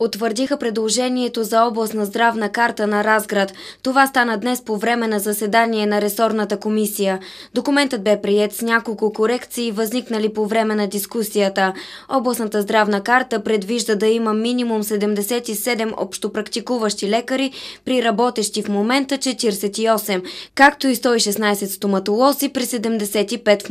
утвърдиха предложението за областна здравна карта на Разград. Това стана днес по време на заседание на ресорната комисия. Документът бе прият с няколко корекции, възникнали по време на дискусията. Областната здравна карта предвижда да има минимум 77 общопрактикуващи лекари, при работещи в момента 48, както и 116 стоматолози при 75 в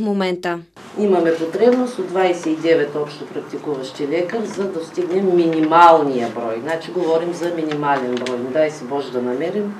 момента. Имаме потребност от 29 общо практикуващи лекар, за да достигнем минималния брой. Значи говорим за минимален брой. Дай се Боже да намерим,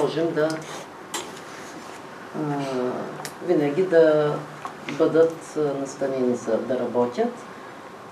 можем да а, винаги да бъдат настанени за да работят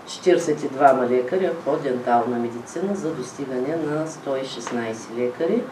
42 лекаря по дентална медицина за достигане на 116 лекари.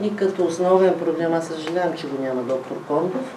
И като основен проблем, аз съжалявам, че го няма доктор Кондов,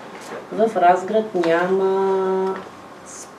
в Разград няма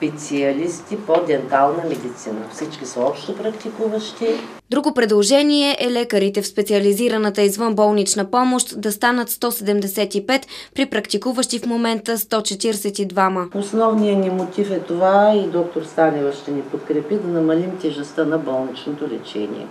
специалисти по дентална медицина. Всички са общо практикуващи. Друго предложение е лекарите в специализираната извънболнична помощ да станат 175 при практикуващи в момента 142. Основният ни мотив е това и доктор Станева ще ни подкрепи да намалим тежестта на болничното лечение.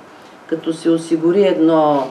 Като се осигури едно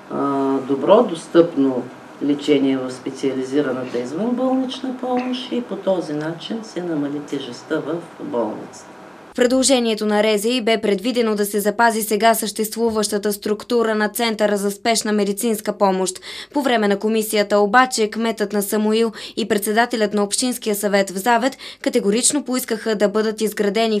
а, добро, достъпно лечение в специализираната извънболнична помощ и по този начин се намали тежестта в болницата. Предложението на РЗИ бе предвидено да се запази сега съществуващата структура на Центъра за спешна медицинска помощ. По време на комисията обаче кметът на Самуил и председателят на Общинския съвет в Завет категорично поискаха да бъдат изградени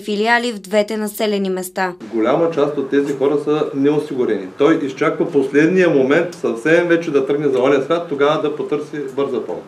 филиали в двете населени места. Голяма част от тези хора са неосигурени. Той изчаква последния момент съвсем вече да тръгне за оня свят, тогава да потърси бърза помощ.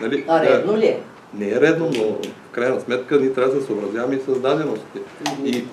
Нали? А редно ли е? Не е редно, но в крайна сметка ние трябва да се съобразяваме и с даденостите. И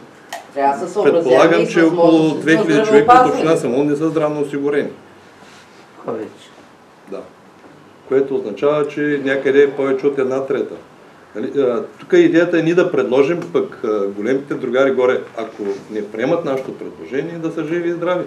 трябва да се предполагам, че около 2000 човека от община само не са здравно осигурени. Повече. Да. Което означава, че някъде е повече от една трета. Нали, тук идеята е ние да предложим пък големите другари горе, ако не приемат нашето предложение, да са живи и здрави.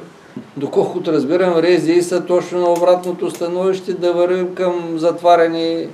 Доколкото разбирам, рези са точно на обратното становище да вървим към затваряне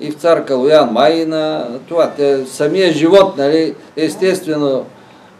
и в цар Калоян май на това. Те, самия живот, нали, естествено,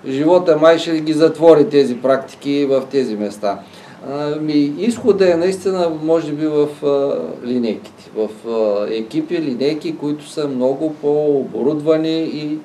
живота май ще ги затвори тези практики в тези места. Ми, изхода е наистина, може би, в а, линейките. В а, екипи, линейки, които са много по-оборудвани и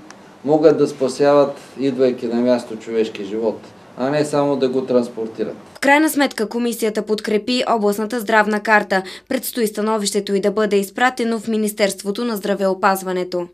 могат да спасяват, идвайки на място човешки живот а не само да го транспортират. В крайна сметка комисията подкрепи областната здравна карта. Предстои становището и да бъде изпратено в Министерството на здравеопазването.